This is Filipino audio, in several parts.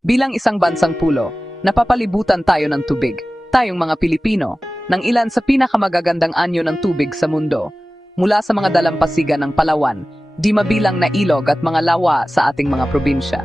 Bilang isang bansang pulo, napapalibutan tayo ng tubig. Tayong mga Pilipino, ng ilan sa pinakamagagandang anyo ng tubig sa mundo. Mula sa mga dalampasigan ng Palawan, di mabilang na ilog at mga lawa sa ating mga probinsya.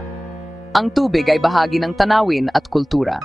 Ang tubig ay bahagi ng tanawin at kultura.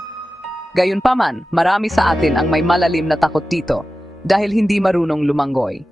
Gayunpaman, marami sa atin ang may malalim na takot dito dahil hindi marunong lumanggoy.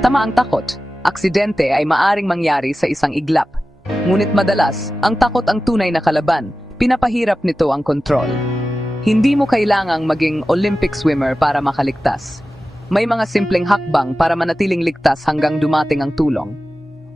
Tama ang takot. Aksidente ay maaring mangyari sa isang iglap. Ngunit madalas, ang takot ang tunay na kalaban. Pinapahirap nito ang kontrol. Hindi mo kailangang maging Olympic swimmer para makaligtas. May mga simpleng hakbang para manatiling ligtas hanggang dumating ang tulong.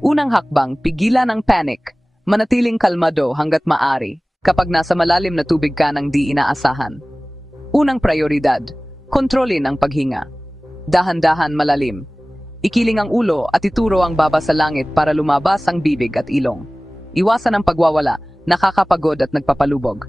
Unang hakbang, pigilan ang panic. Manatiling kalmado hanggat maari kapag nasa malalim na tubig ka ng di inaasahan. Unang prioridad, kontrolin ang paghinga. Dahan-dahan malalim. Ikiling ang ulo at ituro ang baba sa langit para lumabas ang bibig at ilong. Iwasan ang pagwawala, nakakapagod at nagpapalubog.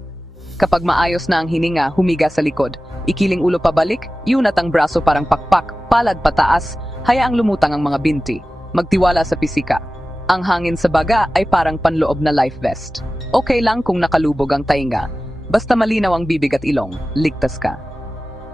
Kapag maayos na ang hininga, humiga sa likod. Ikiling ulo pabalik, iunat ang braso parang pakpak, palad pataas, hayaang lumutang ang mga binti. Magtiwala sa pisika. Ang hangin sa baga ay parang panloob na life vest. Okay lang kung nakalubog ang tainga. Basta malinaw ang bibig at ilong, ligtas ka.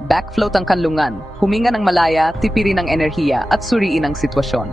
Backfloat ang kanlungan, huminga ng malaya, tipirin ang enerhiya at suriin ang sitwasyon.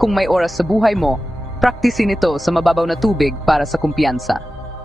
Kung may oras sa buhay mo, praktisin ito sa mababaw na tubig para sa kumpiyansa.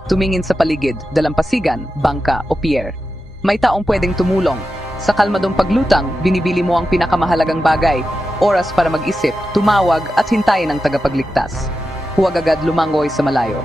Tumingin sa paligid, dalampasigan, bangka o pier. May taong pwedeng tumulong. Sa kalmadong paglutang, binibili mo ang pinakamahalagang bagay, oras para mag-isip, tumawag at hintayin ang tagapagligtas. Huwag agad lumangoy sa malayo.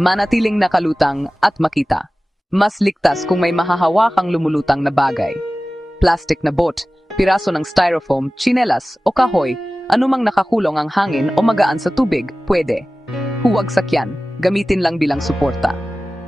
Manatiling nakalutang at makita. Mas ligtas kung may mahahawakang lumulutang na bagay. Plastic na boat, piraso ng styrofoam, chinelas o kahoy, anumang nakakulong ang hangin o magaan sa tubig, pwede. Huwag sakyan, gamitin lang bilang suporta.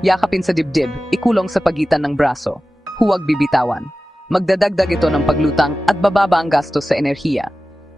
Yakapin sa dibdib, ikulong sa pagitan ng braso. Huwag bibitawan. Magdadagdag ito ng paglutang at bababa ang gastos sa enerhiya.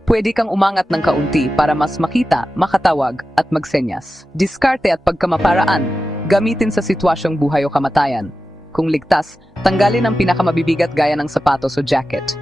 Pwede kang umangat ng kaunti para mas makita, makatawag at magsenyas. Diskarte at pagkamaparaan, gamitin sa sitwasyong buhay o kamatayan. Kung ligtas, tanggalin ang pinakamabibigat gaya ng sapatos o jacket.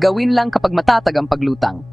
Gawin lang kapag matatag ang paglutang.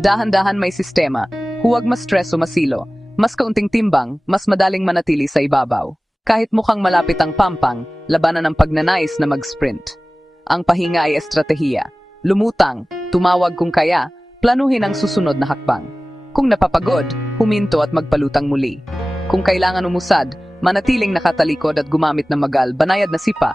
Dahan-dahan may sistema, huwag mas stress o masilo. Mas kaunting timbang, mas madaling manatili sa ibabaw. Kahit mukhang malapit ang pampang, labanan ang pagnanais na mag-sprint. Ang pahinga ay estratehiya. Lumutang, tumawag kung kaya, planuhin ang susunod na hakbang. Kung napapagod, huminto at magpalutang muli. Kung kailangan umusad, manatiling nakatalikod at gumamit ng magal, banayad na sipa,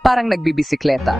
parang nagbibisikleta.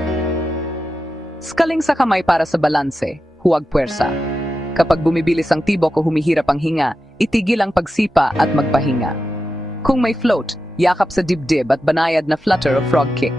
Skaling sa kamay para sa balanse, huwag puwersa. Kapag bumibilis ang tibok o humihirap ang hinga, itigil ang pagsipa at magpahinga. Kung may float, yakap sa dibdib at banayad na flutter o frog kick.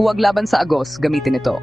Huwag laban sa agos, gamitin ito.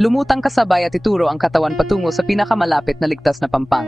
Lumutang kasabay at ituro ang katawan patungo sa pinakamalapit na ligtas na pampang.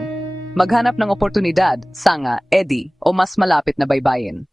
Maghanap ng oportunidad, sanga, eddy, o mas malapit na baybayin.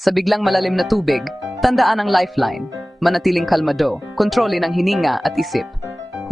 Sa biglang malalim na tubig, tandaan ang lifeline. Manatiling kalmado, kontrolin ang hininga at isip.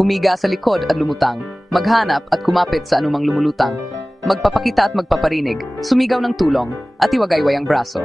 Humiga sa likod at lumutang, maghanap at kumapit sa anumang lumulutang. Magpapakita at magpaparinig, sumigaw ng tulong, at iwagayway ang braso.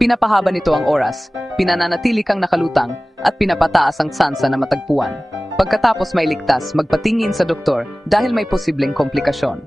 Pinapahaba nito ang oras, pinananatili kang nakalutang, at pinapataas ang tsansa na matagpuan. Pagkatapos may ligtas, magpatingin sa doktor dahil may posibleng komplikasyon.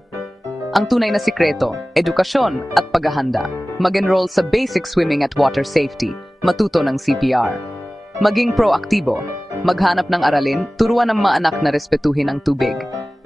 Ang tunay na sikreto, edukasyon at paghahanda. Mag-enroll sa basic swimming at water safety, matuto ng CPR. Maging proaktibo, maghanap ng aralin, turuan ng mga anak na respetuhin ang tubig.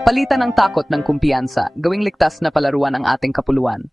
Palitan ang takot ng kumpiyansa, gawing ligtas na palaruan ang ating kapuluan.